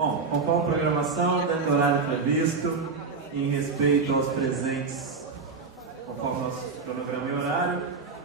Bom, conforme a programação, dentro do horário previsto, em respeito aos presentes, conforme nosso cronograma e horário,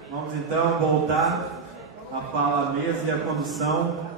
vamos então voltar a fala, a mesa e a condução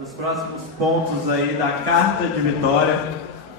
dos próximos pontos aí da Carta de Vitória,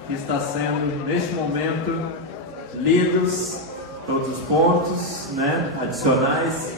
que está sendo, neste momento, lidos todos os pontos né, adicionais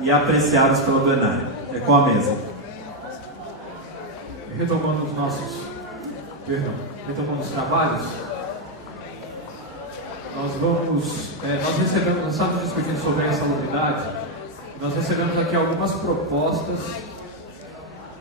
e apreciados pelo plenário. É com a mesa retomando os nossos, perdão, retomando os trabalhos, nós vamos, é, nós recebemos, nós estamos discutindo sobre essa novidade, nós recebemos aqui algumas propostas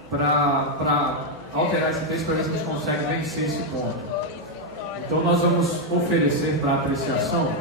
para alterar esse texto para ver se a gente consegue vencer esse ponto. Então nós vamos oferecer para apreciação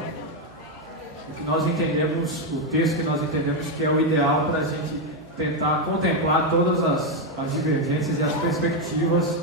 o que nós entendemos, o texto que nós entendemos que é o ideal para a gente tentar contemplar todas as, as divergências e as perspectivas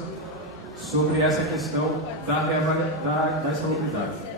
sobre essa questão da, da, da insalubridade.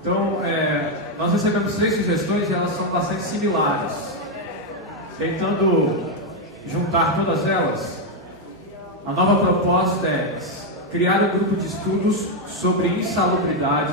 Então, é, nós recebemos três sugestões e elas são bastante similares. Tentando juntar todas elas, a nova proposta é criar um grupo de estudos sobre insalubridade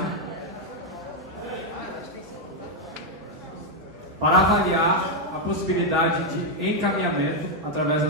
para avaliar a possibilidade de encaminhamento através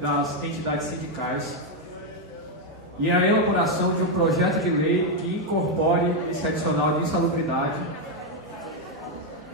das entidades sindicais e a elaboração de um projeto de lei que incorpore esse adicional de insalubridade,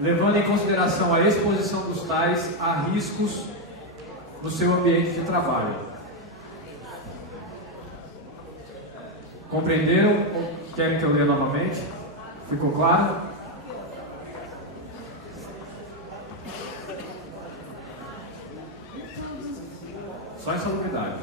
levando em consideração a exposição dos tais a riscos no seu ambiente de trabalho. Compreenderam? Querem que eu leia novamente? Ficou claro? Só insalubridade.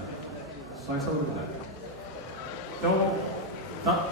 Então, está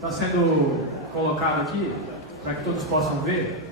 tá sendo colocado aqui, para que todos possam ver,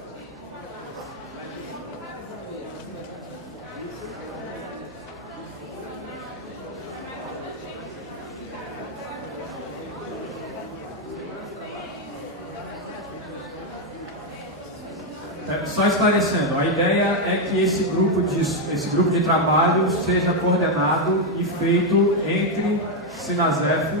Só esclarecendo, a ideia é que esse grupo de, esse grupo de trabalho seja coordenado e feito entre Sinasef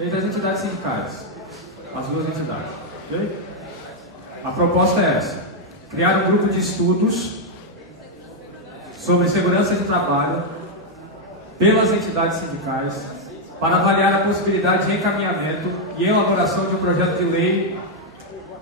e as entidades sindicais, as duas entidades. Okay? A proposta é essa: criar um grupo de estudos sobre segurança de trabalho pelas entidades sindicais para avaliar a possibilidade de encaminhamento e elaboração de um projeto de lei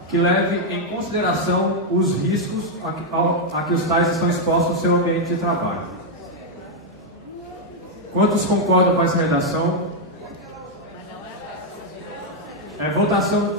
que leve em consideração os riscos a que, a que os tais estão expostos no seu ambiente de trabalho. Quantos concordam com essa redação? É votação.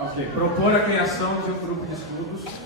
Ok. Propor a criação de um grupo de estudos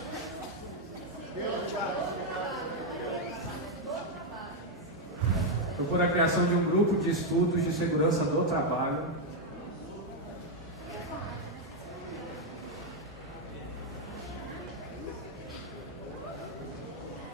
propor a criação de um grupo de estudos de segurança do trabalho.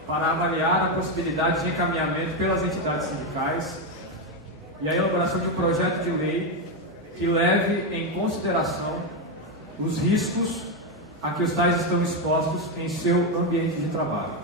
Para avaliar a possibilidade de encaminhamento pelas entidades sindicais e a elaboração de um projeto de lei que leve em consideração os riscos a que os tais estão expostos em seu ambiente de trabalho.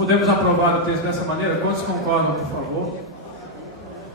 Podemos aprovar o texto dessa maneira? Quantos concordam, por favor?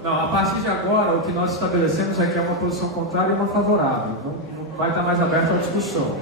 Não, a partir de agora, o que nós estabelecemos é que é uma posição contrária e uma favorável. Não, não vai estar mais aberto à discussão.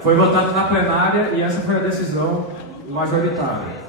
Foi votado na plenária e essa foi a decisão majoritária.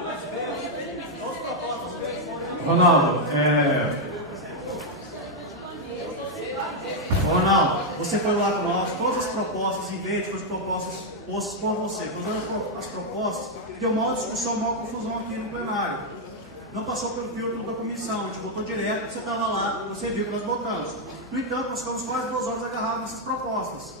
Não passou pelo filtro da comissão, a gente votou direto, você estava lá, você viu que nós votamos. No entanto, nós ficamos quase duas horas agarrados nessas propostas.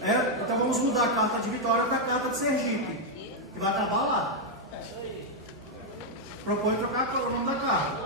É, então vamos mudar a carta de Vitória para a carta de Sergipe, que vai acabar lá. Propõe trocar o nome da carta.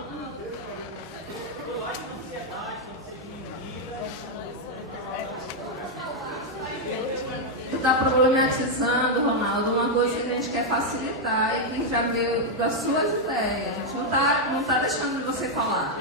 Está problematizando, Ronaldo, uma coisa que a gente quer facilitar e veio das suas ideias. A gente não está não tá deixando de você falar.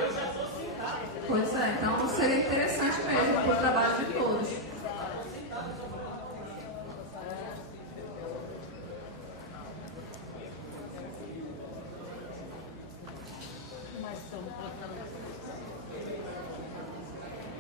Pois é, então seria interessante mesmo para o trabalho de todos.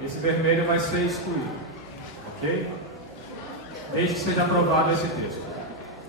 Esse vermelho vai ser excluído, ok? Desde que seja aprovado esse texto.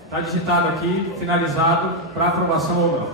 Está digitado aqui, finalizado, para aprovação ou não.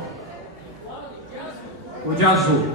O de azul.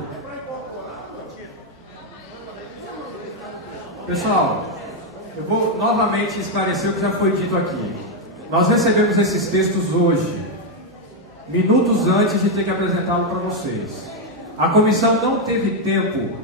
Pessoal, eu vou novamente esclarecer o que já foi dito aqui. Nós recebemos esses textos hoje, minutos antes de ter que apresentá-lo para vocês. A comissão não teve tempo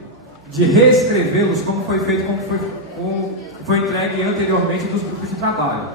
de reescrevê-los como foi feito, como foi, como foi entregue anteriormente dos trabalho.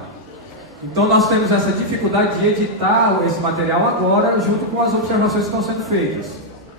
Então nós temos essa dificuldade de editar esse material agora, junto com as observações que estão sendo feitas.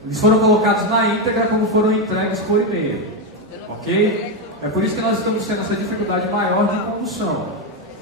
Eles foram colocados na íntegra como foram entregues por e-mail. Ok? É por isso que nós estamos tendo essa dificuldade maior de condução.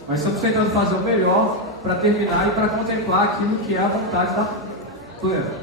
Mas estamos tentando fazer o melhor para terminar e para contemplar aquilo que é a vontade da plena.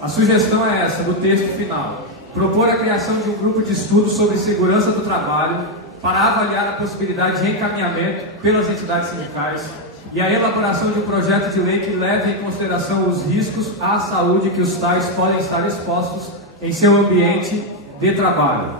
A sugestão é essa, do texto final. Propor a criação de um grupo de estudo sobre segurança do trabalho para avaliar a possibilidade de encaminhamento pelas entidades sindicais e a elaboração de um projeto de lei que leve em consideração os riscos à saúde que os tais podem estar expostos em seu ambiente de trabalho.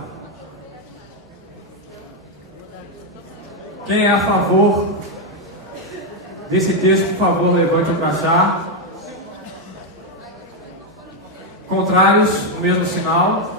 Quem é a favor desse texto, por favor, levante o crachá. Contrários, o mesmo sinal.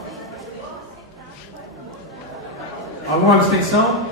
Alguma abstenção?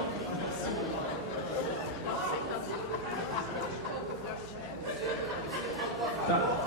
Tá.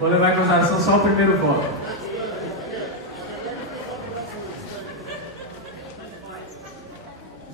vou levar em consideração só o primeiro voto.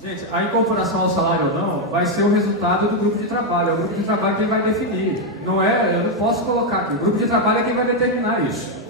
Gente, a incorporação ao salário ou não vai ser o resultado do grupo de trabalho. É o grupo de trabalho quem vai definir. Não é, eu não posso colocar aqui. O grupo de trabalho é quem vai determinar isso.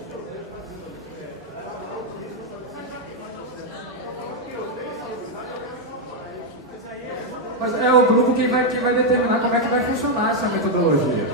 Mas é o grupo que vai, que vai determinar como é que vai funcionar essa metodologia.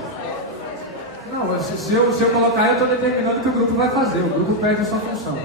Não, se, se eu, se eu colocar, eu estou determinando o que o grupo vai fazer. O grupo perde a sua função.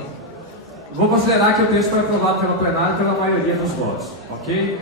Vou considerar que o texto foi aprovado pelo plenário pela maioria dos votos, ok?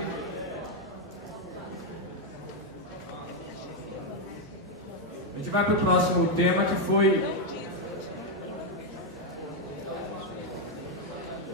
A gente vai para o próximo tema que foi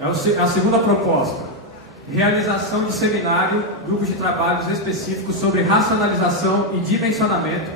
é a segunda proposta. Realização de seminário, grupos de trabalhos específicos sobre racionalização e dimensionamento,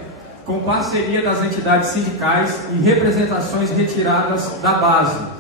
com parceria das entidades sindicais e representações retiradas da base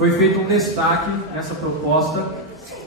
foi feito um destaque nessa proposta.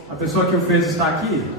A pessoa que o fez está aqui?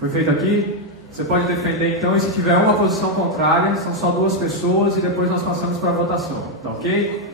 Foi feito aqui? Você pode defender então, e se tiver uma posição contrária, são só duas pessoas e depois nós passamos para a votação. Tá ok?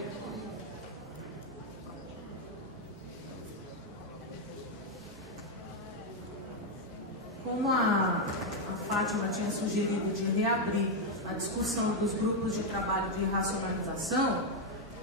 Como a, a Fátima tinha sugerido de reabrir a discussão dos grupos de trabalho de racionalização,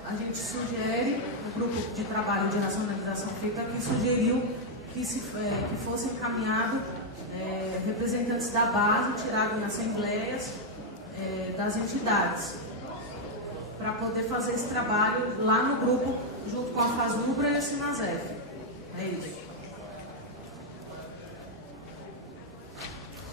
a gente sugere, o grupo de trabalho de racionalização feito aqui sugeriu que, se, é, que fosse encaminhado é, representantes da base, tirado em assembleias é, das entidades, para poder fazer esse trabalho lá no grupo, junto com a FASUBRA e a Sinazef. É isso.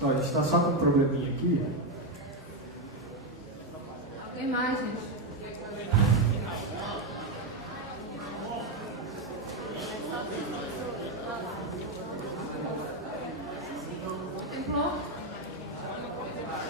Olha, a gente está só com um probleminha aqui. Alguém mais, gente?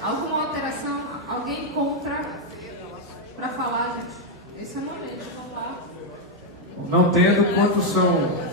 Alguma alteração? Alguém contra? Não tendo, quantos são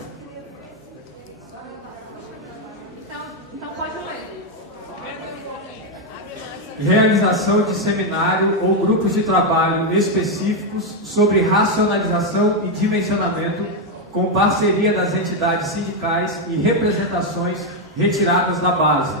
realização de seminário ou grupos de trabalho específicos sobre racionalização e dimensionamento com parceria das entidades sindicais e representações retiradas da base.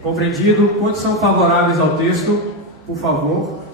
Compreendido? Quantos são favoráveis ao texto? Por favor.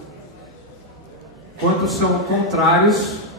Quantos são contrários?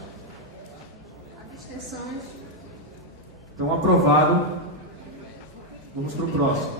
Então, aprovado. Vamos para o próximo.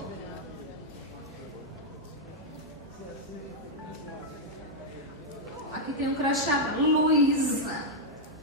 Aqui tem um crachá. Luísa.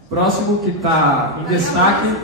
Próximo que está em destaque.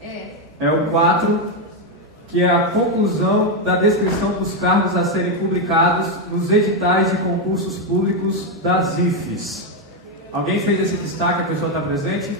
É. É o 4, que é a conclusão da descrição dos cargos a serem publicados nos editais de concursos públicos das IFES. Alguém fez esse destaque? A pessoa está presente?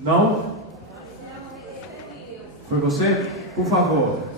Não? Foi você? Por favor.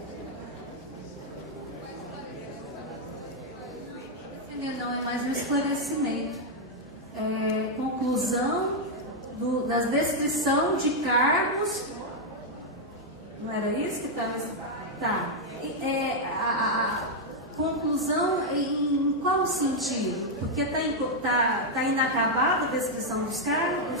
Dos cargos?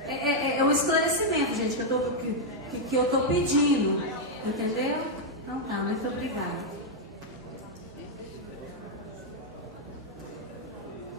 É, é, é um esclarecimento, gente, que eu estou que, que tô pedindo. Entendeu? Então tá, muito obrigada.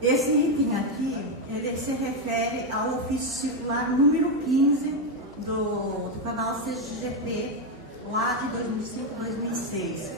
Esse item aqui, ele se refere ao ofício circular número 15 do, do canal CGP, lá de 2005-2006.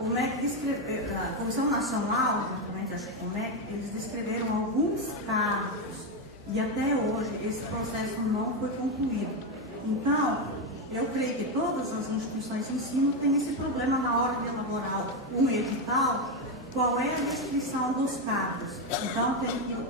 O MEC descreve, a Comissão Nacional que como é, eles descreveram alguns cargos e até hoje esse processo não foi concluído. Então, eu creio que todas as instituições de ensino têm esse problema na hora de elaborar um edital, qual é a descrição dos cargos. Então, tem que,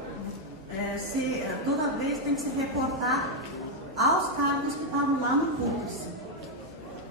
é, se, toda vez tem que se reportar aos cargos que estavam lá no PUC.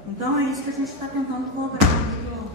Então, é isso que a gente está tentando cobrar do,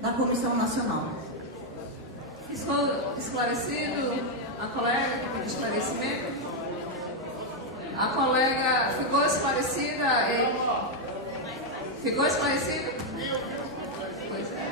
da Comissão Nacional. Esclarecido? A colega que pediu esclarecimento? A colega ficou esclarecida? E... Ficou esclarecida? Pois é.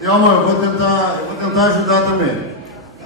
Delma, eu vou tentar, eu vou tentar ajudar também.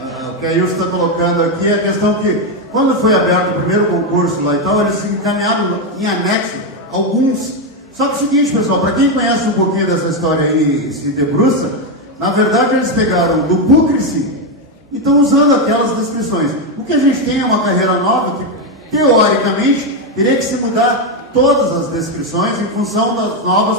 Ah, o que a Ilse está colocando aqui é a questão que, quando foi aberto o primeiro concurso lá e tal, eles encaminharam em anexo alguns só que é o seguinte, pessoal, para quem conhece um pouquinho dessa história aí e se debruça, na verdade eles pegaram do Púcrice e estão usando aquelas descrições. O que a gente tem é uma carreira nova que, teoricamente, teria que se mudar todas as descrições em função das novas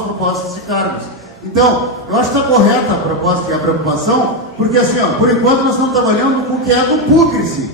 propostas de cargos. Então, eu acho que está correta a proposta e a preocupação, porque assim, ó, por enquanto nós estamos trabalhando com o que é do Púcrice.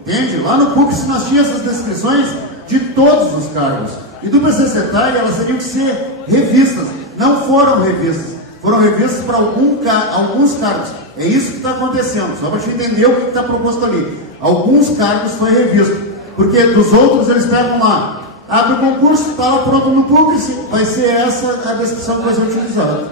Entende? Lá no Púcrice nós tínhamos essas descrições de todos os cargos. E do PCCTAI elas teriam que ser revistas. Não foram revistas. Foram revistas para algum, alguns cargos. É isso que está acontecendo. Só para te entender o que está proposto ali. Alguns cargos foi revisto. Porque dos outros eles pegam lá. Abre o concurso, está lá pronto no público, vai ser essa a descrição que vai ser utilizada.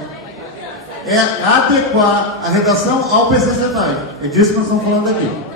É adequar a redação ao PCCTAI. É disso que nós estamos falando aqui.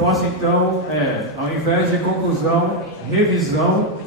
proposta, então, é, ao invés de conclusão, revisão,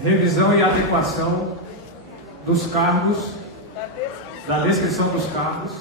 revisão e adequação dos cargos, da descrição dos cargos.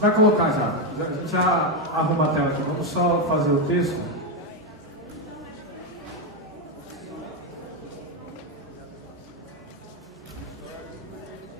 Vai colocar já, já, já arruma a tela aqui, vamos só fazer o texto.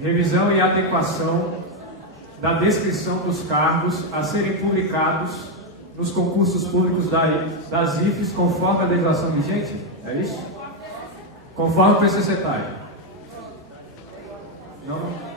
Revisão e adequação da descrição dos cargos a serem publicados nos concursos públicos das IFES conforme a legislação vigente? É isso? Conforme o PCCETAI. Não?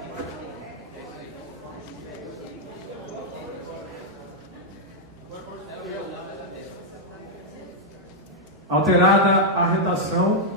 Alterada a redação.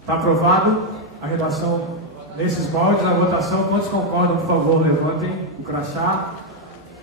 Está aprovado a redação nesses moldes. A votação, quantos concordam, por favor, levantem o crachá.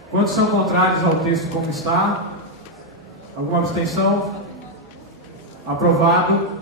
Quantos são contrários ao texto como está? Alguma abstenção? Aprovado.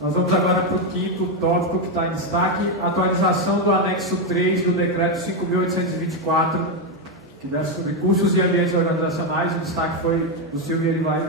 Nós vamos agora para o quinto tópico que está em destaque: atualização do anexo 3 do decreto 5.824 que deve sobre cursos e ambientes organizacionais. O destaque foi do Silvio, ele vai.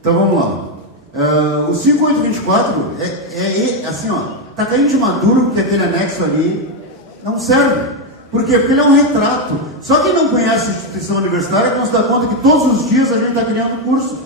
Então vamos lá. Uh, o 5824 é, é, é assim, ó, tá caindo de maduro que aquele anexo ali não serve. Por quê? Porque ele é um retrato. Só quem não conhece a instituição universitária não se dá conta que todos os dias a gente está criando curso.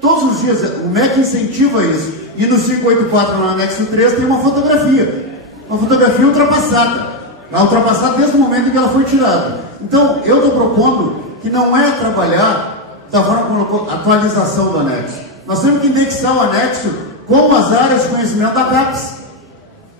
Todos os dias, o MEC incentiva isso. E no 584, no anexo 3, tem uma fotografia. Uma fotografia ultrapassada. Ultrapassada desde o momento em que ela foi tirada. Então, eu estou propondo que não é trabalhar da forma como atualização do anexo. Nós temos que indexar o anexo como as áreas de conhecimento da CAPES.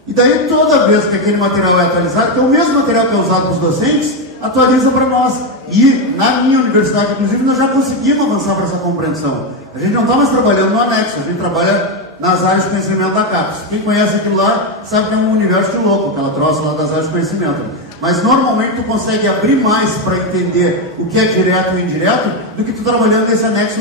E daí, toda vez que aquele material é atualizado, que é o mesmo material que é usado para os docentes, atualiza para nós. E na minha universidade, inclusive, nós já conseguimos avançar para essa compreensão. A gente não está mais trabalhando no anexo, a gente trabalha nas áreas de conhecimento da CAPES. Quem conhece aquilo lá sabe que é um universo de louco, aquela troça lá das áreas de conhecimento. Mas normalmente tu consegue abrir mais para entender o que é direto e indireto do que tu trabalhando nesse anexo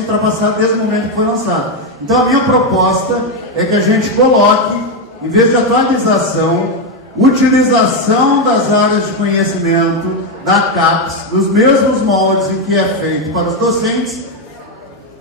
ultrapassado desde o momento que foi lançado. Então a minha proposta é que a gente coloque, em vez de atualização, utilização das áreas de conhecimento da CAPES, nos mesmos moldes em que é feito para os docentes,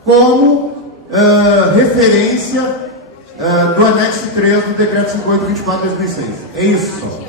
como uh, referência uh, do anexo 3 do decreto 5824 de 2006. É isso só.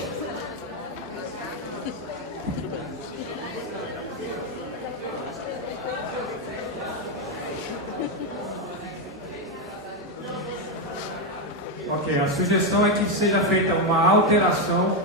A sugestão é que seja feita uma alteração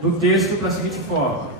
do texto da seguinte forma: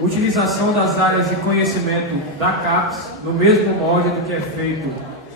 utilização das áreas de conhecimento da CAPES no mesmo molde do que é feito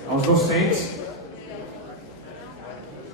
aos docentes.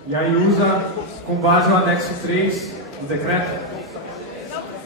E aí usa com base no anexo 3 do decreto,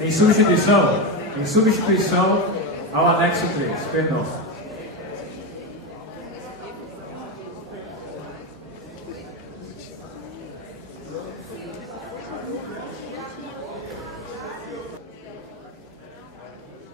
em substituição, em substituição ao anexo 3, perdão.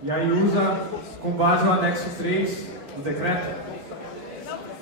E aí usa com base no anexo 3 do decreto,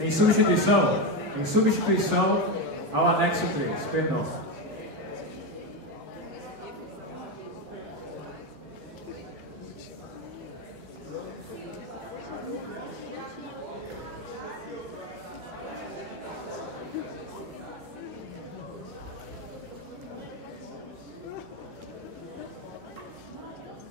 em substituição, em substituição ao anexo 3, perdão.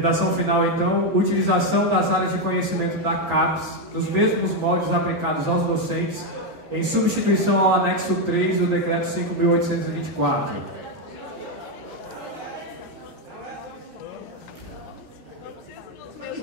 Redação final, então, utilização das áreas de conhecimento da CAPES nos mesmos moldes aplicados aos docentes, em substituição ao anexo 3 do decreto 5.824.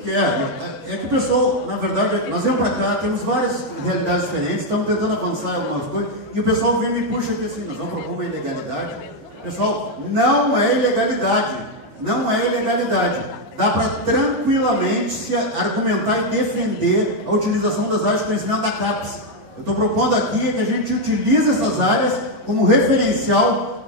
É, é, que o pessoal, na verdade, nós vamos para cá, temos várias realidades diferentes, estamos tentando avançar algumas coisas, e o pessoal vem e me puxa aqui assim, nós vamos propor uma ilegalidade. Pessoal, não é ilegalidade, não é ilegalidade dá para tranquilamente se argumentar e defender a utilização das áreas de conhecimento da CAPES. Eu estou propondo aqui que a gente utilize essas áreas como referencial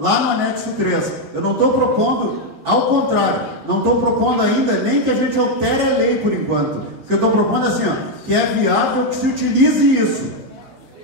lá no anexo 3. Eu não estou propondo, ao contrário, não estou propondo ainda nem que a gente altere a lei por enquanto. O que eu estou propondo é assim, ó, que é viável que se utilize isso.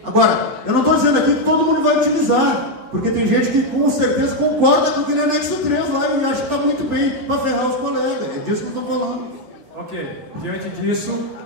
Agora, eu não estou dizendo aqui que todo mundo vai utilizar. Porque tem gente que com certeza concorda com aquele anexo 3 lá e acha que está muito bem para ferrar os colegas. É disso que eu estou falando. Ok, diante disso.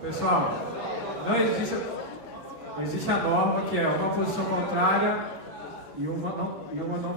Pessoal, não existe, existe a norma que é uma posição contrária e uma não, e uma não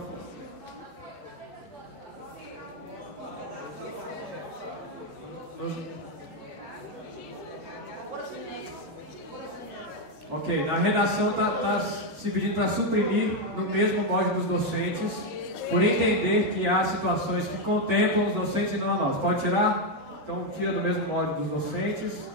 Ok, na redação está tá se pedindo para suprimir no mesmo molde dos docentes, por entender que há situações que contemplam os docentes e não a nós. Pode tirar? Então tira do mesmo molde dos docentes.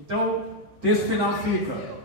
Então, texto final fica.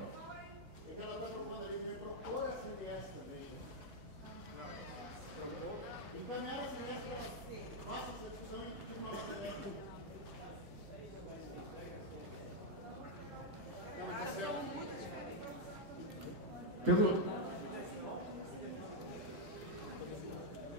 Pelo...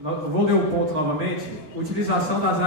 Vou ler o ponto novamente. Utilização das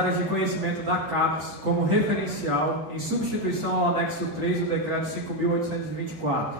da CAPES como referencial em substituição ao anexo 3 do decreto 5.824.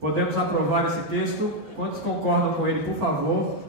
Podemos aprovar esse texto? Quantos concordam com ele, por favor?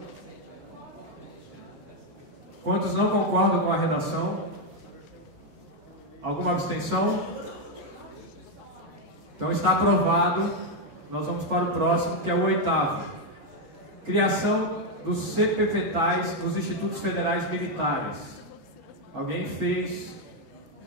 Quantos não concordam com a redação? Alguma abstenção? Então está aprovado. Nós vamos para o próximo, que é o oitavo. Criação dos CPFETAIs dos Institutos Federais Militares. Alguém fez,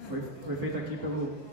foi, foi feito aqui pelo...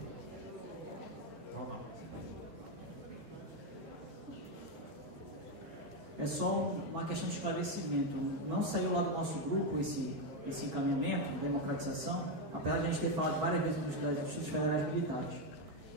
É só uma questão de esclarecimento. Não saiu lá do nosso grupo esse, esse encaminhamento, democratização, apesar de a gente ter falado várias vezes dos Institutos Federais Militares.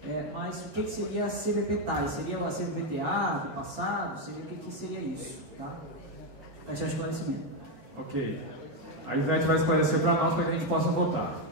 É, mas o que, que seria a CBPTAI? Seria a CBPTA do passado? Seria, o que, que seria isso? Tá? Esse é o esclarecimento. Ok. A Ivete vai esclarecer para nós para que a gente possa votar.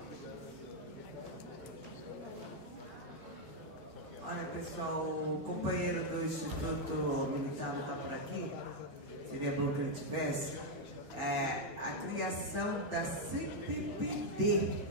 Olha, pessoal, o companheiro do Instituto Militar está por aqui. Seria bom que ele tivesse. É, a criação da CPPD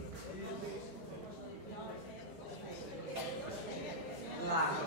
lá,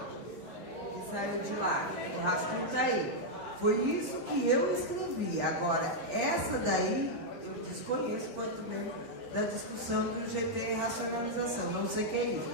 que saiu de lá, o rascunho está aí. Foi isso que eu escrevi. Agora, essa daí, eu desconheço quanto mesmo da discussão do GT racionalização. Não sei o que é isso.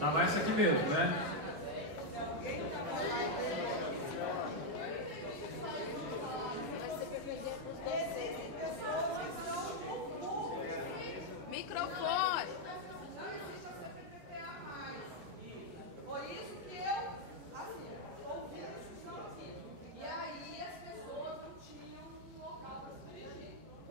Tá mais aqui mesmo, né?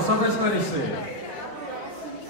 Só para esclarecer.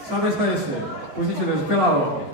Só para esclarecer, por gentileza, pela ordem.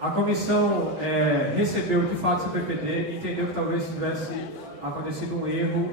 A comissão é, recebeu de fato o CPPD e entendeu que talvez tivesse acontecido um erro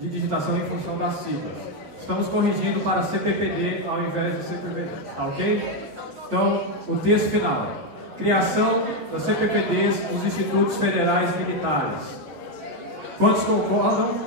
de digitação em função das siglas. Estamos corrigindo para CPPD ao invés de CPPD, tá ok? Então, o texto final. Criação das CPPDs nos Institutos Federais Militares. Quantos concordam?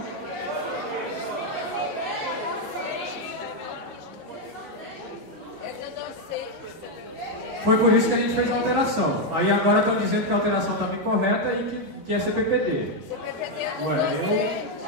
Foi por isso que a gente fez a alteração. Aí agora estão dizendo que a alteração está bem correta e que, que é CPPD. CPPD é Ué, eu...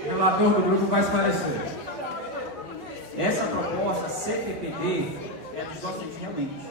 O relator do grupo vai esclarecer. Essa proposta CPPD é dos docentes realmente.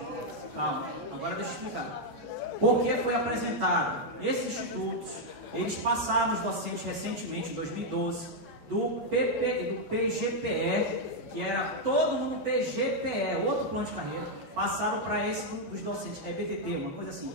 Calma, agora deixa eu explicar. Por que foi apresentado? Esses institutos, eles passaram os docentes recentemente, em 2012, do, PP, do PGPE, que era todo mundo PGPE, outro plano de carreira, passaram para esse dos docentes, é BTT, uma coisa assim.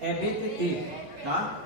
É BTT, tá?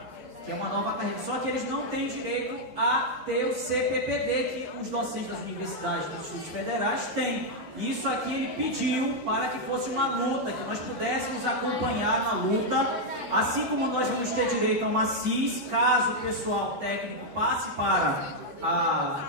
Que é uma nova carreira. Só que eles não têm direito a ter o CPPD que os docentes das universidades, dos institutos federais têm. Isso aqui ele pediu para que fosse uma luta, que nós pudéssemos acompanhar na luta, assim como nós vamos ter direito a uma CIS, caso o pessoal técnico passe para, a,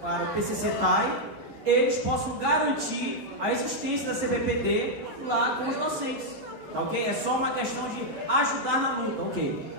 para o PCC TAI, eles possam garantir a existência da CBPD lá com os docentes. Tá ok? É só uma questão de ajudar na luta, ok?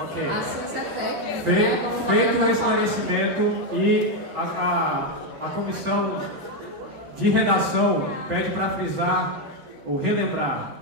Ok. Feito, feito o esclarecimento e a, a, a comissão de redação pede para frisar ou relembrar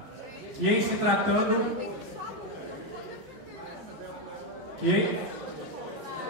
que em se tratando que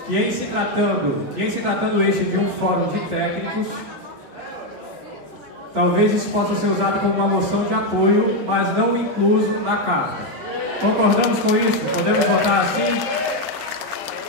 que em se tratando que em se tratando este de um fórum de técnicos talvez isso possa ser usado como uma moção de apoio mas não incluso na carta concordamos com isso podemos votar assim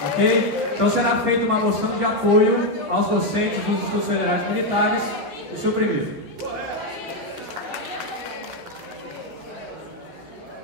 Ok? Então será feita uma moção de apoio aos docentes dos institutos federais militares e suprimido.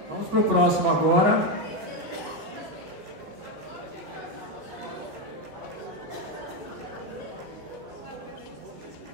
Vamos para o próximo agora.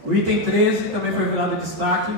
O item 13 também foi dado destaque.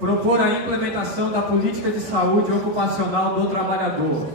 Propor a implementação da política de saúde ocupacional do trabalhador.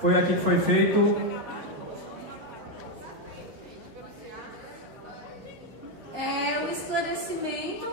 Foi aqui que foi feito É o esclarecimento,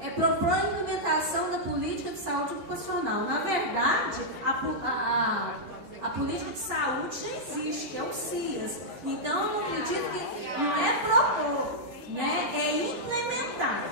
é propor a implementação da política de saúde ocupacional. Na verdade, a, pu- a- a- a política de saúde já existe, que é o CIAS. Então, eu acredito que não é propor, né? é implementar.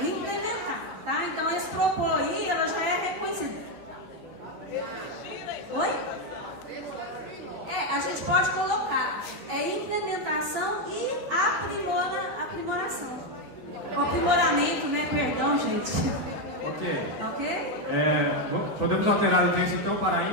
Implementar, tá? Então, esse propor aí, ela já é reconhecida. Oi? É, a gente pode colocar é implementação e aprimora, aprimoração. O aprimoramento, né? Perdão, gente. Ok. Tá ok? É, vo- podemos alterar o texto então para a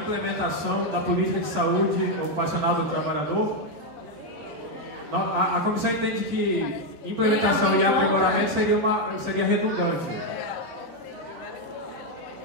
implementação da política de saúde ocupacional do trabalhador? A, a comissão entende que implementação e aprimoramento seria, uma, seria redundante.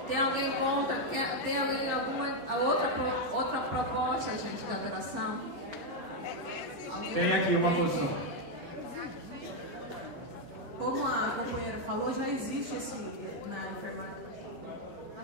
Tem alguém contra? Tem alguém alguma a outra, outra proposta, gente, de alteração? Tem aqui uma posição. Como a companheira falou, já existe esse, na enfermagem, na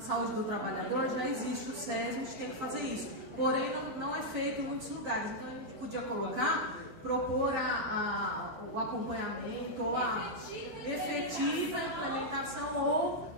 saúde do trabalhador, já existe o SES, a gente tem que fazer isso. Porém, não, não é feito em muitos lugares. Então, a gente podia colocar, propor a, a- o acompanhamento, ou a efetiva implementação ou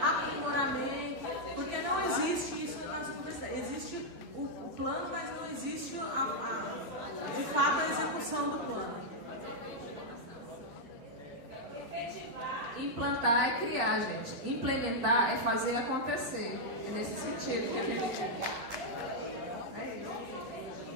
aprimoramento, porque não existe isso nas universidades. Existe o, o plano, mas não existe a, a- de fato a execução do plano. Implantar é criar, gente. Implementar é fazer acontecer. É nesse sentido que a gente.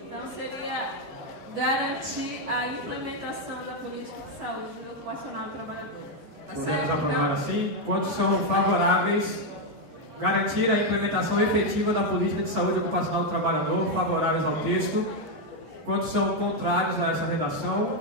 Então seria garantir a implementação da política de saúde ocupacional do trabalhador. Tá Podemos certo? aprovar Então, assim? Quantos são favoráveis? Garantir a implementação efetiva da política de saúde ocupacional do trabalhador, favoráveis ao texto. Quantos são contrários a essa redação?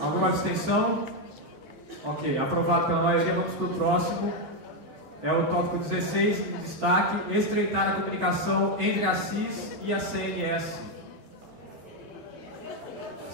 Alguma abstenção? Ok, aprovado pela maioria, vamos para o próximo. É o tópico 16, em destaque, estreitar a comunicação entre a CIS e a CNS.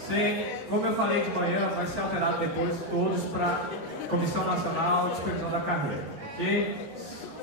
CN, como eu falei de manhã, vai ser alterado depois todos para Comissão Nacional de Supervisão da Carreira, ok?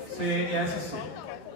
CNSC.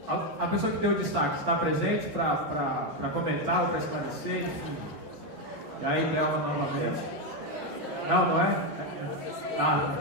A, a pessoa que deu o destaque está presente para comentar ou para esclarecer, enfim. E aí, Nelva, novamente. Não, não é? Ah,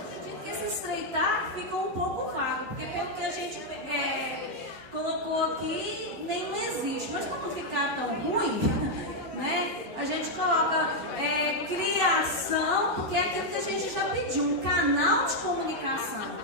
acredito que esse estreitar fica um pouco vago, porque pelo que a gente é, colocou aqui, não existe. Mas para não ficar tão ruim, né, a gente coloca é, criação, porque é aquilo que a gente já pediu, um canal de comunicação.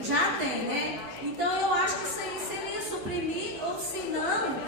Já tem, né? Então eu acho que isso aí seria suprimir, ou se não,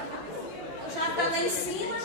já está lá em cima,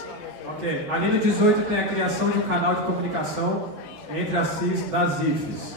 Ok. Ali no 18 tem a criação de um canal de comunicação entre as CIS das IFES.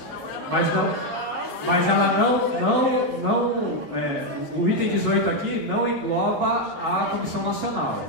Mas não. Mas ela não, não, não, é, o item 18 aqui não engloba a Comissão Nacional,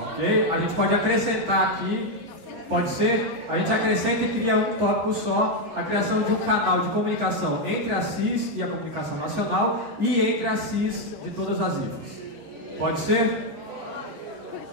ok? A gente pode acrescentar aqui, pode ser, a gente acrescenta e cria um tópico só, a criação de um canal de comunicação entre a CIS e a Comunicação Nacional e entre a CIS de todas as IFES. Pode ser?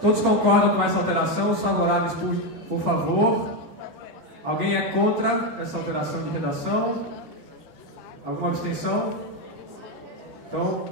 Todos concordam com essa alteração? Os favoráveis, por, por favor. Alguém é contra essa alteração de redação? Alguma abstenção? Então,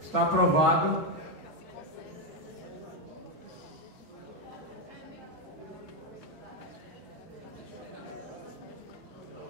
está aprovado.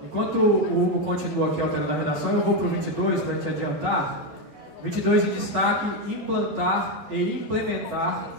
Enquanto o Hugo continua aqui alterando a redação, eu vou para o 22 para gente adiantar. 22 em destaque: implantar e implementar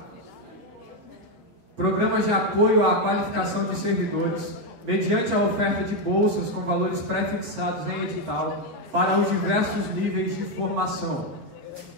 programas de apoio à qualificação de servidores, mediante a oferta de bolsas com valores pré-fixados em edital para os diversos níveis de formação.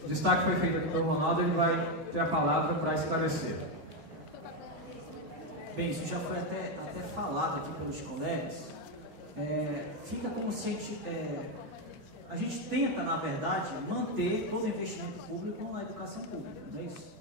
O destaque foi feito aqui pelo Ronaldo, ele vai ter a palavra para esclarecer. Bem, isso já foi até, até falado aqui pelos colegas. É, fica como se a gente, é, a gente tenta, na verdade, manter todo o investimento público na educação pública, não é isso?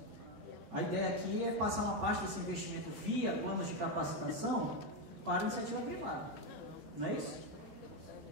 A ideia aqui é passar uma parte desse investimento via planos de capacitação para a iniciativa privada, não é isso?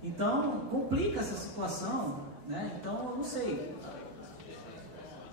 Então, complica essa situação, né? Então, eu não sei.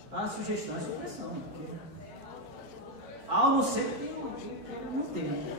A sugestão é supressão. Porque... Ao não ser que tem não tem.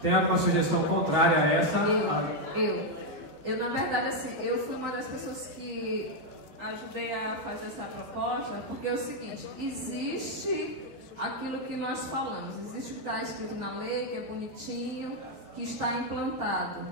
Tem alguma sugestão contrária a essa? Eu, eu, eu, na verdade, assim, eu fui uma das pessoas que ajudei a fazer essa proposta, porque é o seguinte, existe aquilo que nós falamos, existe o que está escrito na lei, que é bonitinho, que está implantado.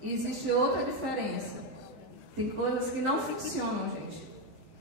E existe outra diferença. Tem coisas que não funcionam, gente.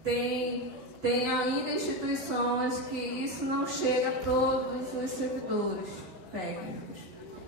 Tem, tem ainda instituições que isso não chega a todos os servidores técnicos.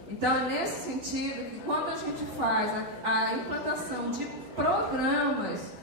Então, é nesse sentido que quando a gente faz a, a implantação de programas,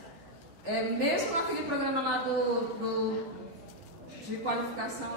é, mesmo aquele programa lá do, do, de qualificação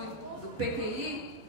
do PQI,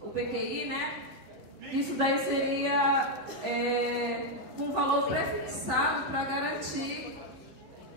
o PQI, né? Isso daí seria é, um valor prefixado para garantir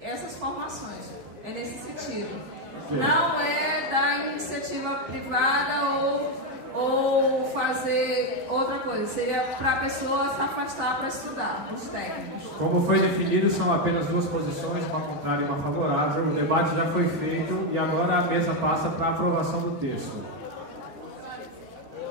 essas formações. É nesse sentido. Não é da iniciativa privada ou ou fazer outra coisa. Seria para a pessoa se afastar para estudar, os técnicos. Como foi definido, são apenas duas posições, uma contrária e uma favorável. O debate já foi feito e agora a mesa passa para a aprovação do texto.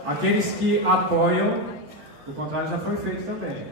Aqueles que apoiam, o contrário já foi feito também.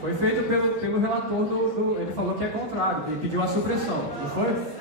Foi feito pelo, pelo relator do, do Ele falou que é contrário, ele pediu a supressão, não foi?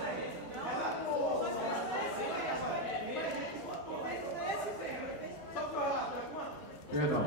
Perdão.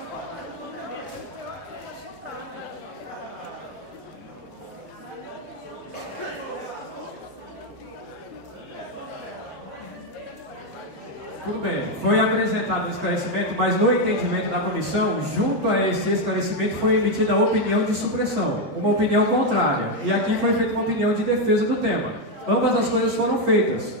Tudo bem, foi apresentado o esclarecimento, mas no entendimento da comissão, junto a esse esclarecimento, foi emitida a opinião de supressão, uma opinião contrária. E aqui foi feita uma opinião de defesa do tema. Ambas as coisas foram feitas.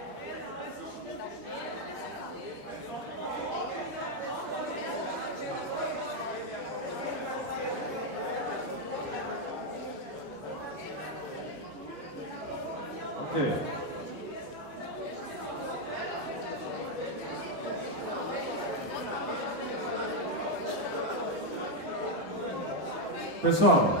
Pessoal,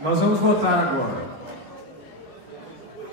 nós vamos votar agora.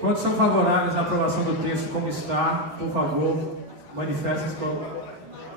Quantos são favoráveis à aprovação do texto como está? Por favor, manifestem-se com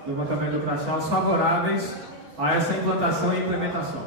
levantamento do crachá. Os favoráveis a essa implantação e implementação.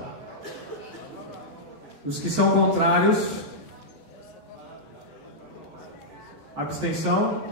Os que são contrários, abstenção.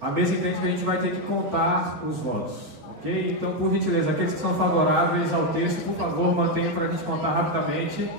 A mesa entende que a gente vai ter que contar os votos. Ok? Então, por gentileza, aqueles que são favoráveis ao texto, por favor, mantenham para a gente contar rapidamente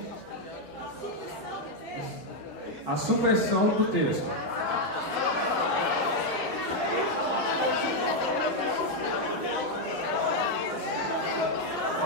a supressão do texto.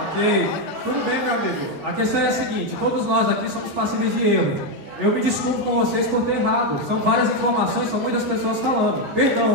Ok, tudo bem, meu amigo. A questão é a seguinte: todos nós aqui somos passíveis de erro. Eu me desculpo com vocês por ter errado. São várias informações, são muitas pessoas falando. Perdão,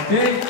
ok?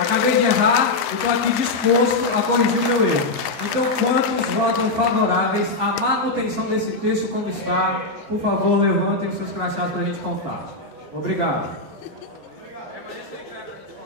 Acabei de errar e estou aqui disposto a corrigir o meu erro. Então, quantos votam favoráveis à manutenção desse texto como está? Por favor, levantem os seus crachás para a gente contar. Obrigado.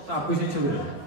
Tá, por gentileza.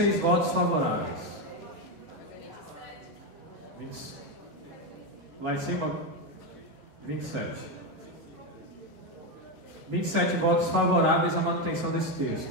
26 votos favoráveis. 20, lá em cima, 27. 27 votos favoráveis à manutenção desse texto.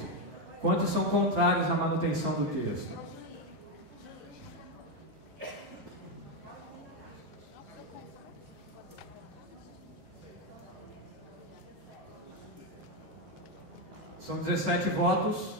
Quantos são contrários à manutenção do texto? São 17 votos.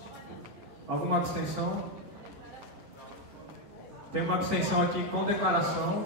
Alguma abstenção? Tem uma abstenção aqui com declaração.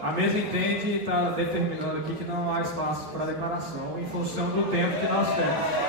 A mesa entende e está determinando aqui que não há espaço para declaração em função do tempo que nós temos.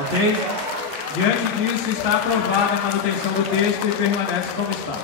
Ok? Diante disso, está aprovada a manutenção do texto e permanece como está.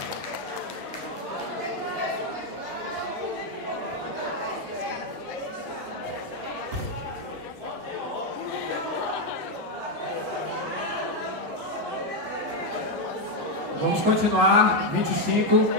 Vamos continuar. 25.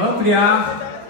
Ampliar.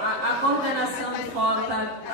A, a coordenação do fórum está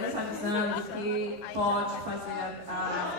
nos avisando que pode fazer a.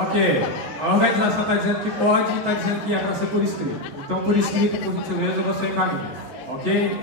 a A organização está dizendo que pode e está dizendo que é para ser por escrito. Então, por escrito, por gentileza, você encaminha. Ok?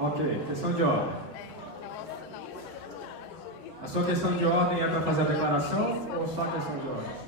Ok. Questão de ordem. A sua questão de ordem é para fazer a declaração ou só a questão de ordem?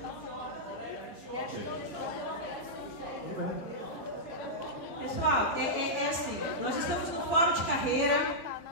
Pessoal, é, é- é assim, nós estamos no fórum de carreira,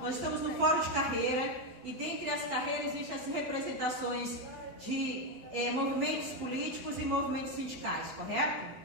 nós estamos no fórum de carreira e dentre as carreiras existem as representações de é, movimentos políticos e movimentos sindicais, correto?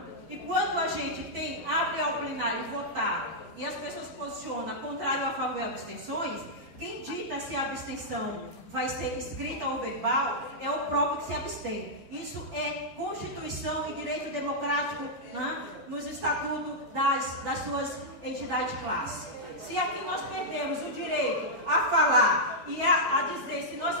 E quando a gente tem, abre ao plenário votar e as pessoas posicionam contrário a favor e abstenções, quem dita se a abstenção vai ser escrita ou verbal é o próprio que se abstém. Isso é Constituição e direito democrático né, nos estatutos das, das suas entidades de classe. Se aqui nós perdemos o direito a falar e a, a dizer se nós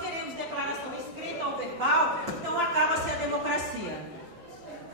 queremos declaração escrita ou verbal, então acaba-se a democracia.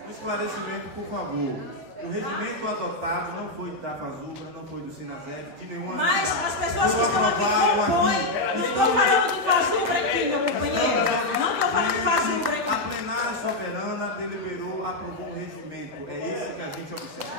Um esclarecimento, por favor. O regimento adotado não foi da Fazubra, não foi do Sinazep, de nenhuma. Mas as pessoas que estão aqui compõem. Não estou falando do Fazubra aqui, meu companheiro. Não estou falando do Fazubra aqui. A plenária soberana deliberou, aprovou o regimento. É esse que a gente observa.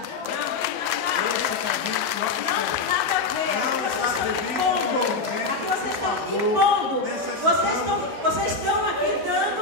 Esse que a gente Não observa. tem nada a ver. Não Aqui está vocês estão previsto impondo. no regimento. Aqui vocês estão Por favor, impondo. necessitamos- Vocês estão, vocês estão aqui dando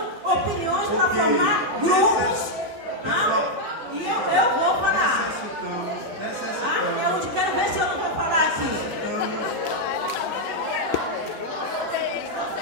opiniões para Ok. formar grupos. Necess- tá? Pessoal, E eu, eu vou falar. Necessitamos, Ah, necessitamos. eu quero ver se eu não vou falar aqui.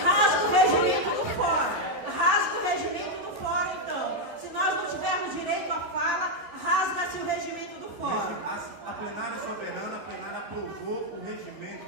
Rasga o regimento do fórum. Rasga o regimento do fórum, então. Se nós não tivermos direito à fala, rasga-se o regimento do fórum. A, a plenária soberana, a plenária aprovou o regimento.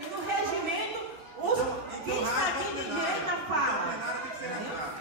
E no regimento, os que Então, está rasga aqui a têm plenária. direito à Então, a fala. plenária tem que ser rasgada.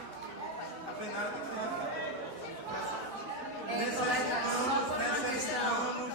A plenária tem que ser rasgada. É, colega, só por uma questão.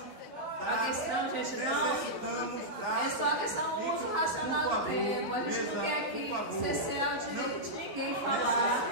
A questão, gente, não. É só a questão do uso racional do quer aqui direito de ninguém falar.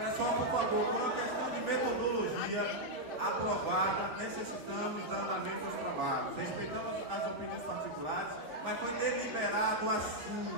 Pessoal, por favor, por uma questão de metodologia aprovada, necessitamos dar andamento aos trabalhos. Respeitamos as opiniões particulares, mas foi deliberado assim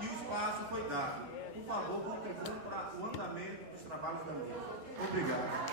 e o espaço foi dado. Por favor, contribuam para o andamento dos trabalhos da mesa. Obrigado.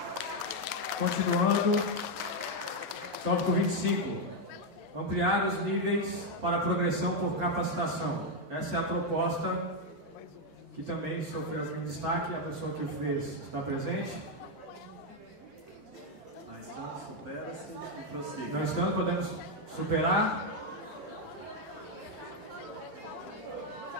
Continuando, tópico 25. Ampliar os níveis para progressão por capacitação. Essa é a proposta que também sofreu assim destaque. A pessoa que o fez está presente. Não estando, supera-se e prossiga. Estando, podemos superar.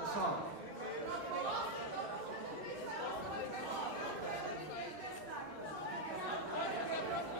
Pessoal,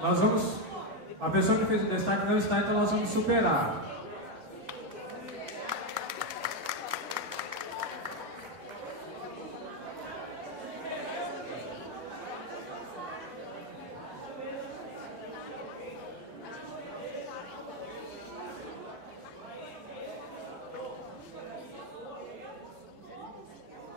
nós vamos. A pessoa que fez o destaque não está, então nós vamos superar.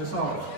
Pessoal,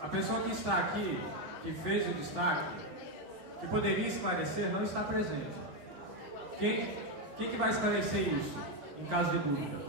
a pessoa que está aqui, que fez o destaque, que poderia esclarecer, não está presente. Quem, quem que vai esclarecer isso, em caso de dúvida?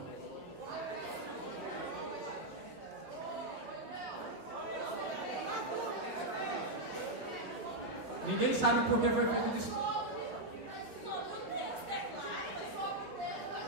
Ninguém sabe por que foi feito o destaque.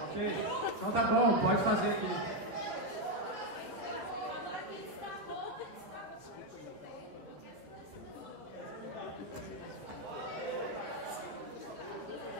Ok? Então tá bom, pode fazer aqui.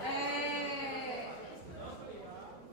É...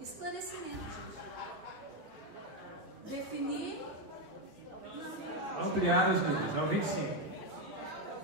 Esclarecimento, gente. Definir. Ampliar os níveis, é o 25.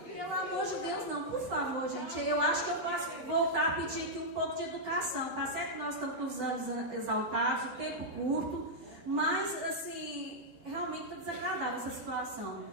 Pelo amor de Deus, não, por favor, gente. Eu acho que eu posso voltar a pedir aqui um pouco de educação. Tá certo que nós estamos com os anos exaltados, o tempo curto, mas, assim, realmente está desagradável essa situação.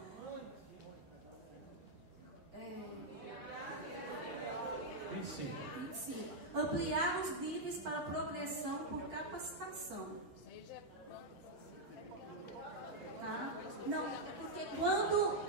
É... 25. 25. Ampliar os níveis para progressão por capacitação. Tá? Não, porque quando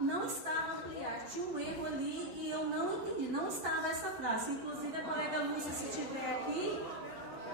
não estava ampliar, tinha um erro ali e eu não entendi. Não estava essa frase. Inclusive a colega Lúcia, se estiver aqui.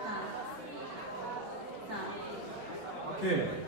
Tá. Tá. Ok.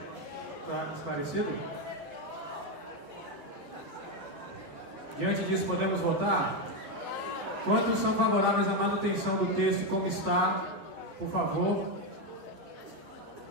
Está esclarecido? Diante disso, podemos votar? Quantos são favoráveis à manutenção do texto como está? Por favor.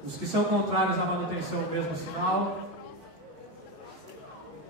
Os que são contrários à manutenção, o mesmo sinal.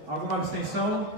Alguma abstenção?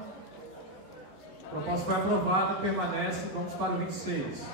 A proposta foi aprovada, permanece. Vamos para o 26.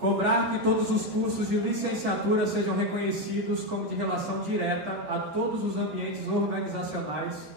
Cobrar que todos os cursos de licenciatura sejam reconhecidos como de relação direta a todos os ambientes organizacionais,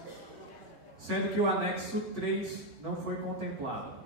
sendo que o anexo 3 não foi contemplado.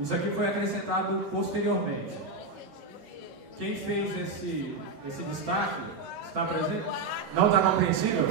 Isso aqui foi acrescentado posteriormente. Quem fez esse, esse destaque está presente? Não está compreensível?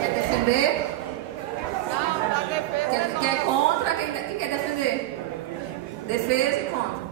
Quer defender? Quem quer contra? Quem, quem quer defender? Defesa e contra.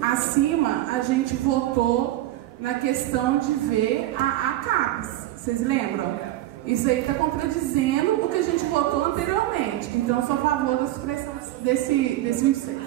Acima, a gente votou na questão de ver a, a CAPES. Vocês lembram? Isso aí está contradizendo o que a gente votou anteriormente. Então, eu sou a favor da supressão desse, desse 26.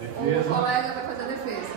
O colega vai fazer a defesa.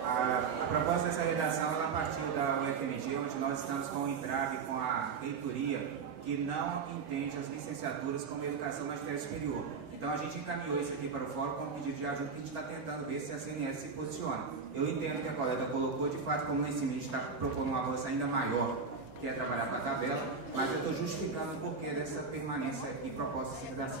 A, a proposta dessa redação ela partiu da UFMG, onde nós estamos com o entrave com a reitoria que não entende as licenciaturas como educação magistério superior. Então a gente encaminhou isso aqui para o fórum com um pedido de ajuda que a gente está tentando ver se a CNS se posiciona. Eu entendo que a colega colocou, de fato, como nesse mês a gente está propondo um avanço ainda maior, que é trabalhar com a tabela, mas eu estou justificando o porquê dessa permanência e proposta de redação.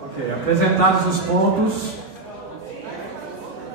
Ok, apresentados os pontos,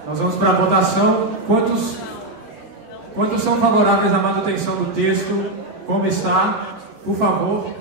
nós vamos para a votação. Quantos, quantos são favoráveis à manutenção do texto como está? Por favor,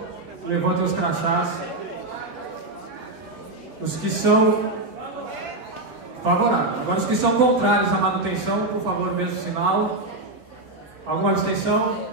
levantem os crachás. Os que são favoráveis. Agora, os que são contrários à manutenção, por favor, mesmo sinal. Alguma abstenção?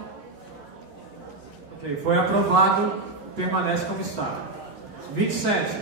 Ok, foi aprovado, permanece como está. 27.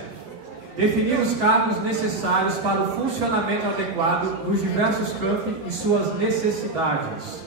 Definir os cargos necessários para o funcionamento adequado dos diversos campos e suas necessidades.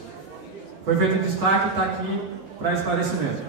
Foi feito destaque, está aqui para esclarecimento.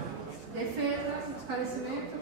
Defesa, esclarecimento.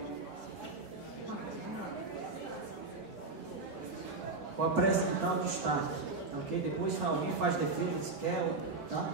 Vou apresentar o destaque, ok? Depois alguém faz defesa, se quer, tá?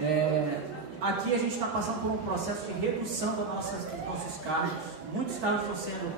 É, aqui a gente está passando por um processo de redução dos nossos cargos. Muitos cargos estão sendo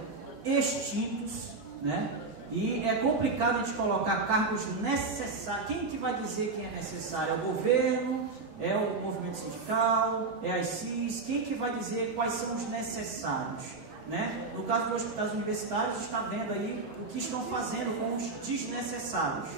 extintos, né? E é complicado a gente colocar cargos necessários. Quem que vai dizer quem é necessário? É o governo? É o movimento sindical? É a CIS? Quem que vai dizer quais são os necessários? Né? No caso dos hospitais universitários, está vendo aí o que estão fazendo com os desnecessários.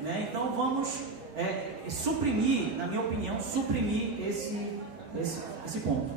Né? Então vamos é, suprimir, na minha opinião, suprimir esse, esse, esse ponto.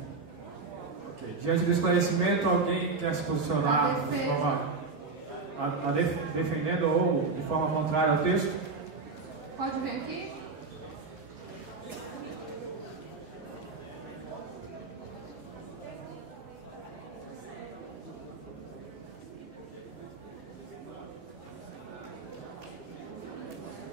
Ok. Diante do esclarecimento, alguém quer se posicionar de forma, a, a def, defendendo ou de forma contrária ao texto? Pode vir aqui.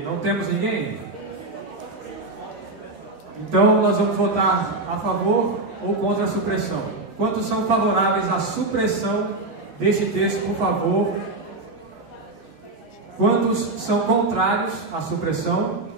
Não temos ninguém? Então nós vamos votar a favor ou contra a supressão. Quantos são favoráveis à supressão deste texto, por favor? Quantos são contrários à supressão?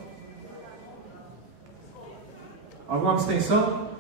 Alguma abstenção?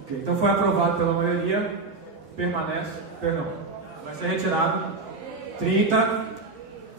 Ok, então foi aprovado pela maioria. Permanece, perdão, vai ser retirado. 30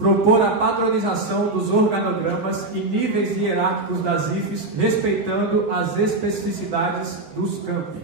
propor a padronização dos organogramas e níveis hierárquicos das IFES, respeitando as especificidades dos campi.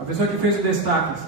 A pessoa que fez o destaque.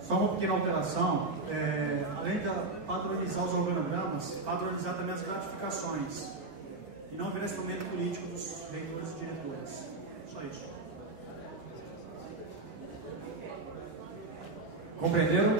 Só uma pequena alteração. É, além de padronizar os organogramas, padronizar também as gratificações. E não virar instrumento político dos reitores e diretores. Só isso. Compreenderam?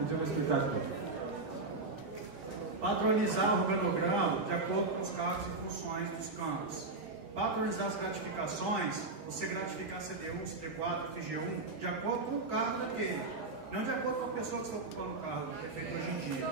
Então eu vou explicar depois. Patronizar o organograma de acordo com os cargos e funções dos campos. Patronizar as gratificações, você gratificar CD1, CD4, FG1, de acordo com o cargo daquele. Não de acordo com a pessoa que está ocupando o cargo, que é feito hoje em dia.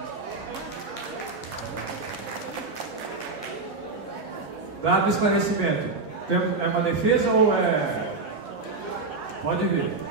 Dado o esclarecimento, é uma defesa ou é. Pode vir.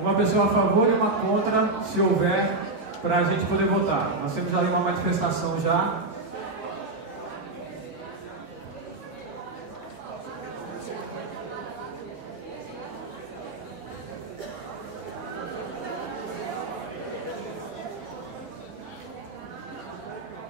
Uma pessoa a favor e uma contra, se houver, para a gente poder votar. Nós temos ali uma manifestação já.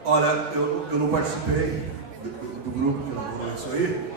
Olha, eu, eu não participei do, do grupo que elaborou isso aí.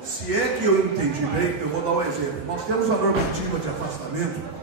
Se é que eu entendi bem, eu vou dar um exemplo. Nós temos a normativa de afastamento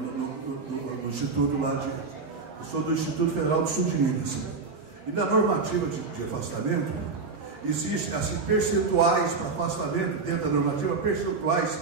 no, no, no, Instituto lá de. Eu sou do Instituto Federal do Sul de Minas. E na normativa de, de afastamento, existem assim, percentuais para afastamento, dentro da normativa, percentuais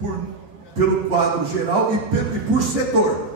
por, pelo quadro geral e, e por setor.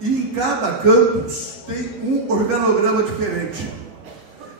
E em cada campus tem um organograma diferente.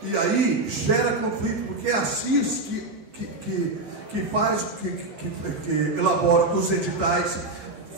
E aí gera conflito, porque é a CIS que, que, que, que faz, que, que, que elabora os editais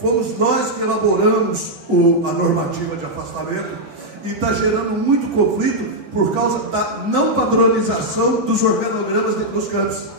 Fomos nós que elaboramos o, a normativa de afastamento e está gerando muito conflito por causa da não padronização dos organogramas dos campos.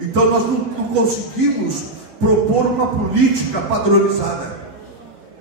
Então nós não, não conseguimos propor uma política padronizada.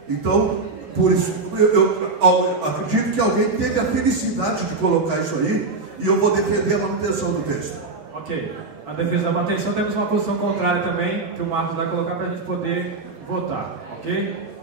Então, por isso, eu, eu, eu, acredito que alguém teve a felicidade de colocar isso aí e eu vou defender a manutenção do texto. Ok. A defesa da manutenção temos uma posição contrária também, que o Marcos vai colocar para a gente poder votar, ok?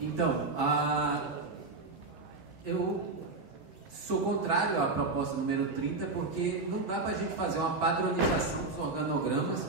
Então, a... eu sou contrário à proposta número 30, porque não dá para a gente fazer uma padronização dos organogramas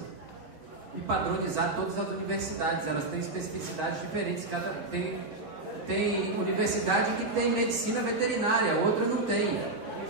e padronizar todas as universidades. Elas têm especificidades diferentes. Cada tem, tem universidade que tem medicina veterinária, outra não tem.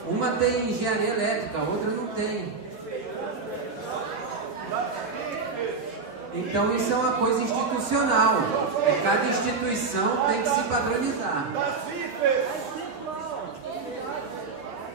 Uma tem engenharia elétrica, outra não tem. Então isso é uma coisa institucional. Cada instituição tem que se padronizar.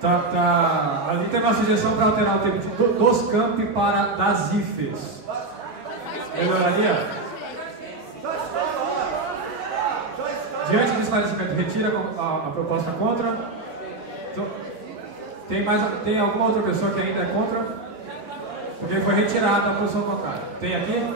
Tá, tá. Ali tem uma sugestão para alterar o tempo de dos campi para das IFES. Melhoraria? Diante do esclarecimento, retira a, a proposta contra. Então, tem, mais, tem alguma outra pessoa que ainda é contra? Porque foi retirada a posição contrária. Tem aqui?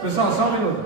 Pessoal, só um minuto.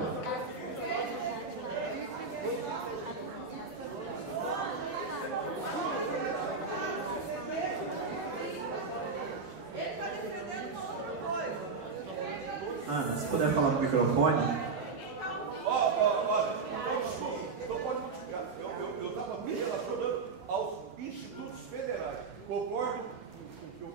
Ana, se puder falar no microfone.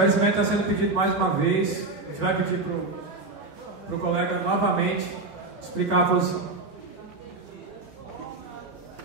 Esclarecimento está sendo pedido mais uma vez. A gente vai pedir para o colega novamente explicar a posição.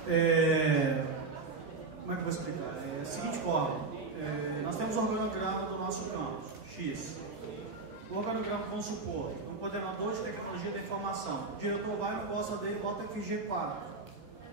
É, como é que eu vou explicar? É a seguinte forma: é, nós temos o organograma do nosso campus, X. O organograma, vamos supor, um coordenador de tecnologia da informação. O diretor vai no posta dele bota FG4,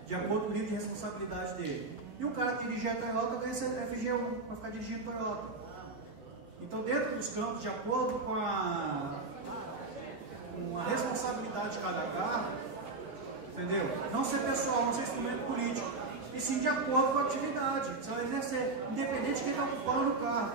de acordo com o nível de responsabilidade dele. E o cara que dirige a Toyota ganha FG1 para ficar dirigindo Toyota. Então, dentro dos campos, de acordo com a, com a responsabilidade de cada carro, entendeu? Não ser pessoal, não ser instrumento político, e sim de acordo com a atividade. Você vai exercer, independente de quem está ocupando o carro.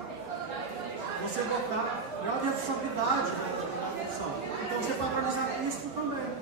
Você botar grau de responsabilidade na função. Então, você vai analisar isso também.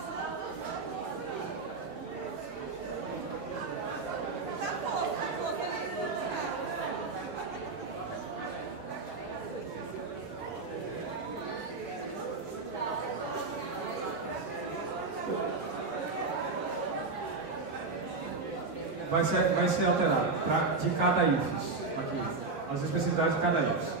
Vai ser, vai ser alterado de cada IFES, aqui, as especificidades de cada IFES.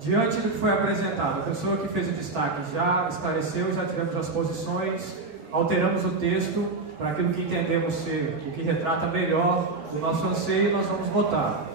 Diante do que foi apresentado, a pessoa que fez o destaque já esclareceu, já tivemos as posições, alteramos o texto para aquilo que entendemos ser o que retrata melhor o nosso anseio, nós vamos votar.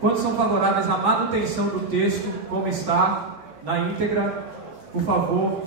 Quantos são favoráveis à manutenção do texto como está, na íntegra, por favor,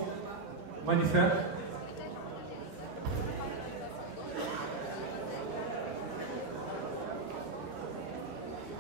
manifestem.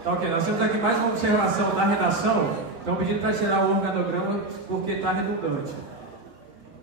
Tá ok, nós temos aqui mais uma observação da redação. Estão pedindo para tirar o organograma porque está redundante.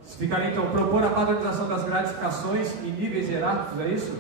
Ficaria então propor a padronização das gratificações em níveis hierárquicos, é isso?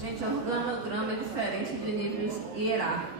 Gente, organograma é diferente de níveis hierárquicos.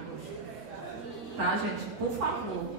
Tá, gente? Por favor.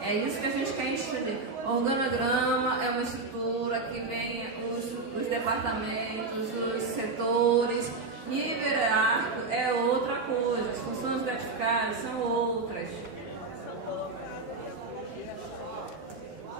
É isso que a gente quer entender. Organograma é uma estrutura que vem os, os departamentos, os setores. Nível hierárquico é outra coisa. As funções gratificadas são outras.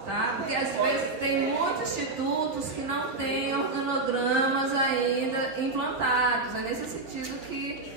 Tá? Porque às vezes tem muitos institutos que não têm organogramas ainda implantados. É nesse sentido que.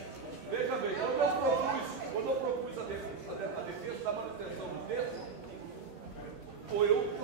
Veja bem, quando eu propus, quando eu propus a, defesa, a defesa da manutenção do texto, foi eu que.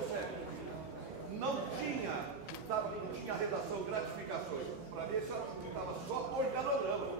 Não tinha, sabe, não tinha redação gratificações. Para mim, estava só organograma.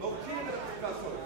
Não tinha gratificações.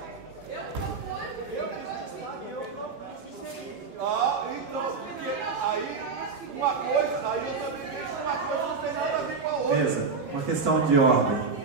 Eu fiz destaque, eu não fiz Ah, então, porque aí uma coisa, aí eu também vejo que uma coisa não tem nada a ver com a outra. Beleza, uma questão de ordem.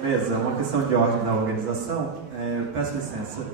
Mesa, uma questão de ordem da organização. É, peço licença.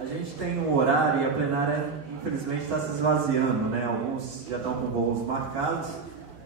A gente tem um horário e a plenária, infelizmente, está se esvaziando, né? Alguns já estão com voos marcados.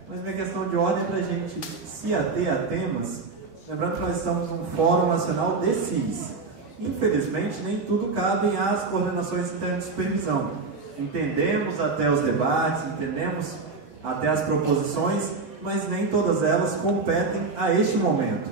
Mas minha questão de ordem é para a gente se ater a temas. Lembrando que nós estamos num Fórum Nacional de CIS. Infelizmente, nem tudo cabe às coordenações internas de supervisão. Entendemos até os debates, entendemos até as proposições, mas nem todas elas competem a este momento.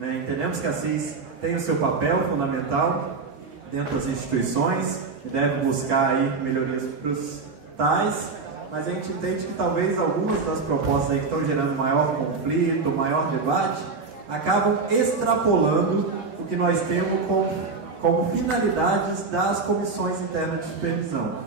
Né? Entendemos que a CIS tem o seu papel fundamental dentro das instituições deve buscar aí melhorias para os tais, mas a gente entende que talvez algumas das propostas aí que estão gerando maior conflito, maior debate, acabam extrapolando o que nós temos como, como finalidades das comissões internas de supervisão.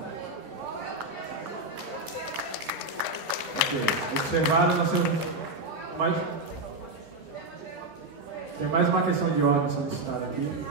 Ok, observado nosso. Mais... Tem mais uma questão de ordem solicitada aqui.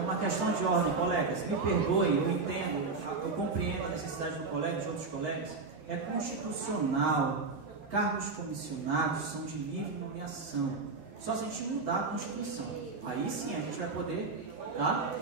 É uma questão de ordem, colegas. Me perdoe, eu entendo, eu compreendo a necessidade do colega de outros colegas. É constitucional. Cargos comissionados são de livre nomeação. Só se a gente mudar a Constituição. Aí sim a gente vai poder, tá?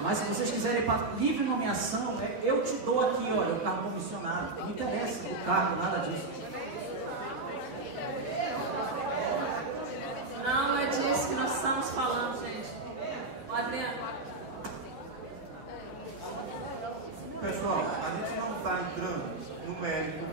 Mas se vocês quiserem para livre nomeação, é, eu te dou aqui, olha, o cargo comissionado. Não interessa o cargo, nada disso. Não é disso que nós estamos falando, gente. Adriano. Pessoal, a gente não está entrando no mérito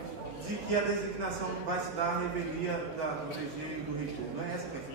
de que a designação vai se dar à revelia da, do DG e do reitor. Não é essa a questão.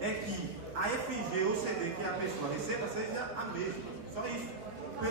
é que a FG ou CD que a pessoa receba seja a mesma. Só isso.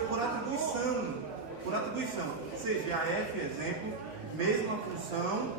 Por atribuição. Por atribuição. Seja a F, exemplo, mesma função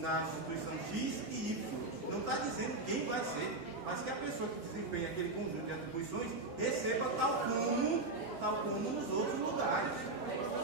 na instituição X e Y. Não está dizendo quem vai ser, mas que a pessoa que desempenha aquele conjunto de atribuições receba tal como, tal como nos outros lugares.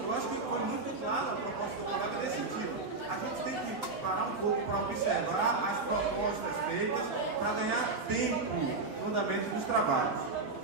Eu acho que foi muito claro a proposta do colega desse tipo. A gente tem que parar um pouco para observar as propostas feitas para ganhar tempo no andamento dos trabalhos.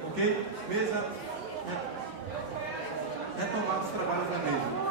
Ok? Mesa. Retomar os trabalhos da mesa.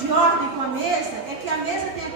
de ordem com a mesa é que a mesa tenha,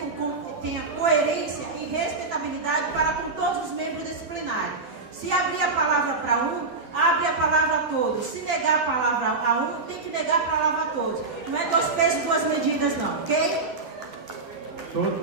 tenha coerência e respeitabilidade para com todos os membros desse plenário. Se abrir a palavra para um, abre a palavra a todos. Se negar a palavra a um, tem que negar a palavra a todos. Não é dois pesos, duas medidas, não, ok?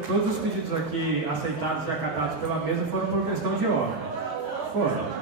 Todos os pedidos aqui aceitados e acatados pela mesa foram por questão de ordem. Foram.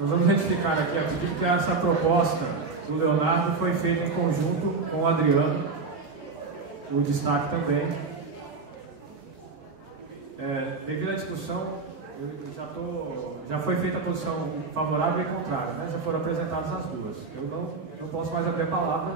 Nós vamos retificar aqui a pedir que essa proposta do Leonardo foi feita em conjunto com o Adriano, o destaque também. É, devido à discussão, já, tô, já foi feita a posição favorável e contrária, né? já foram apresentadas as duas. Eu não, não posso mais abrir a palavra.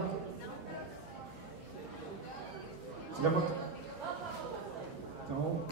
Então,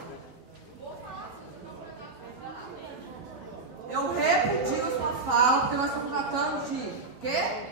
Eu repeti a sua fala, porque nós estamos tratando de quê?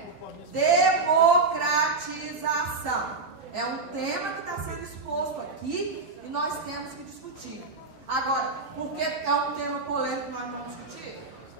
Democratização. É um tema que está sendo exposto aqui e nós temos que discutir. Agora, porque é um tema polêmico que nós vamos discutir,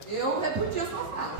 eu repeti a sua fala.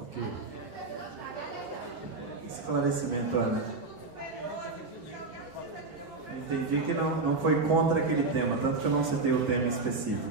Ok. Esclarecimento, Ana. Entendi que não, não foi contra aquele tema, tanto que eu não citei o tema específico.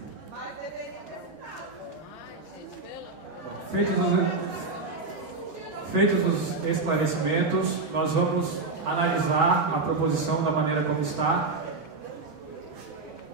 Feitos os, feitos os esclarecimentos, nós vamos analisar a proposição da maneira como está,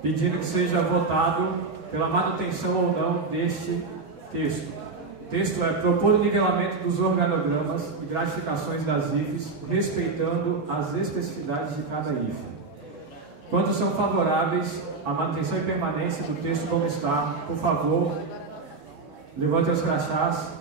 pedindo que seja votado pela manutenção ou não deste texto. O texto é propor o nivelamento dos organogramas e gratificações das IFES, respeitando as especificidades de cada IFE. Quantos são favoráveis à manutenção e permanência do texto como está, por favor, Levante os crachás.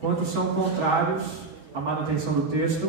Quantos são contrários à manutenção do texto?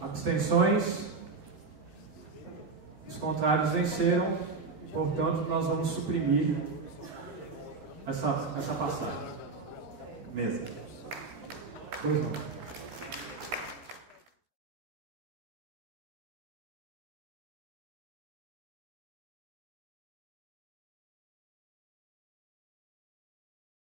Abstenções? Os contrários venceram, portanto, nós vamos suprimir essa, essa passagem. Mesa. Pois não.